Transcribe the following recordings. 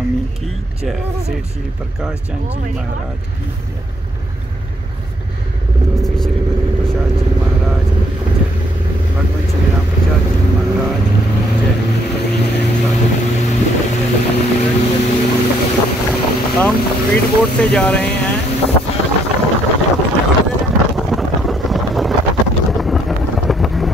स्वामी की जय। सेठ श्री प्रकाश चंद जी महाराज की जय। दोस्तों, श्री प्रसाद जी महाराज की जय। भगवान श्री राम प्रसाद जी महाराज जय। हम स्पीड बोट से जा रहे हैं।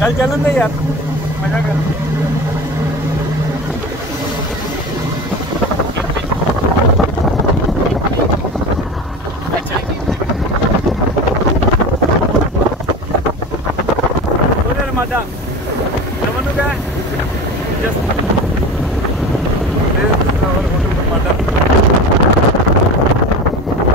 चल चलो दे यार मज़ा कर।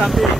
मज़ा